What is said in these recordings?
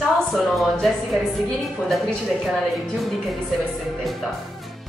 Ciao, sono Jessica Restighini, fondatrice del canale YouTube di Che ti sei messo in testa.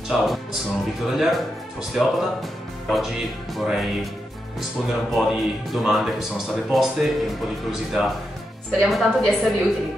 Ciao, sono Victor Daglier, osteopata. Oggi vorrei rispondere a un po' di domande che sono state poste e un po' di curiosità. Speriamo tanto di esservi utili.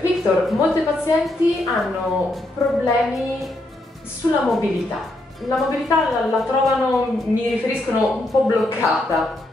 Victor, molti pazienti hanno problemi sulla mobilità. La mobilità la, la trovano, mi riferiscono, un po' bloccata.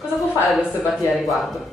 Cosa può fare l'osteopatia a riguardo?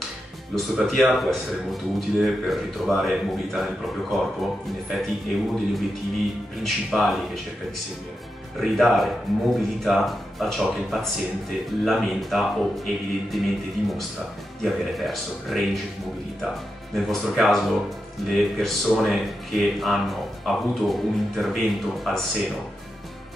L'osteopatia può essere molto utile per ritrovare mobilità nel proprio corpo, in effetti è uno degli obiettivi principali che cerca di seguire. Ridare mobilità a ciò che il paziente lamenta o evidentemente dimostra di avere perso, range di mobilità. Nel vostro caso le persone che hanno avuto un intervento al seno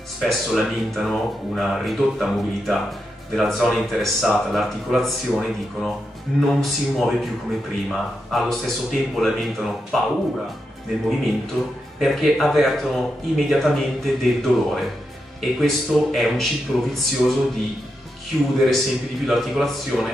spesso lamentano una ridotta mobilità della zona interessata, l'articolazione, dicono non si muove più come prima, allo stesso tempo lamentano paura nel movimento perché avvertono immediatamente del dolore. E questo è un ciclo vizioso di chiudere sempre di più l'articolazione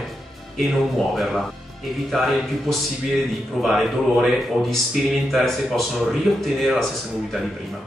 e non muoverla, evitare il più possibile di provare dolore o di sperimentare se possono riottenere la stessa mobilità di prima.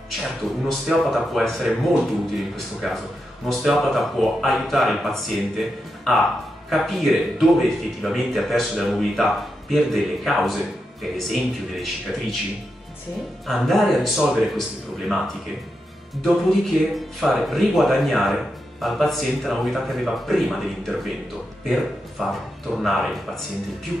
Certo, un osteopata può essere molto utile in questo caso, un osteopata può aiutare il paziente a capire dove effettivamente ha perso della mobilità per delle cause, per esempio delle cicatrici, Sì. andare a risolvere queste problematiche, dopodiché fare riguadagnare al paziente la mobilità che aveva prima dell'intervento per far tornare il paziente il più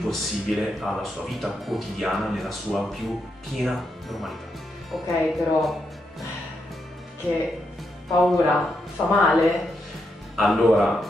possibile alla sua vita quotidiana nella sua più piena normalità. Ok, però che paura, fa male? Allora,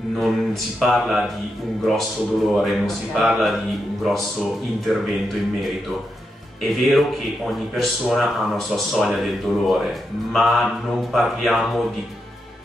non si parla di un grosso dolore, non si Ok. parla di un grosso intervento in merito. È vero che ogni persona ha una sua soglia del dolore, ma non parliamo di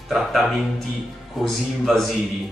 trattamenti così invasivi.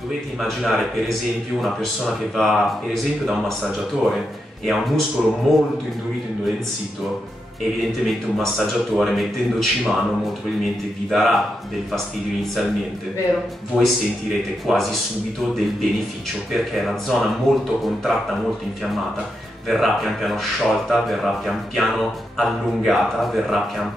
Dovete immaginare per esempio una persona che va per esempio da un massaggiatore e ha un muscolo molto indurito, indolenzito, evidentemente un massaggiatore mettendoci mano molto probabilmente vi darà del fastidio inizialmente Vero? voi sentirete quasi subito del beneficio perché la zona molto contratta, molto infiammata verrà pian piano sciolta, verrà pian piano allungata, verrà pian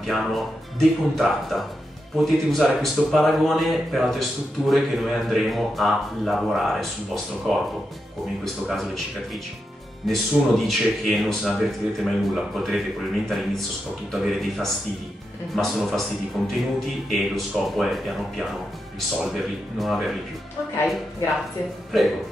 piano decontratta. Potete usare questo paragone per altre strutture che noi andremo a lavorare sul vostro corpo, come in questo caso le cicatrici. Nessuno dice che non se ne avvertirete mai nulla, potrete probabilmente all'inizio soprattutto avere dei fastidi, Mhm. ma sono fastidi contenuti e lo scopo è piano piano risolverli, non averli più. Ok, grazie. Prego.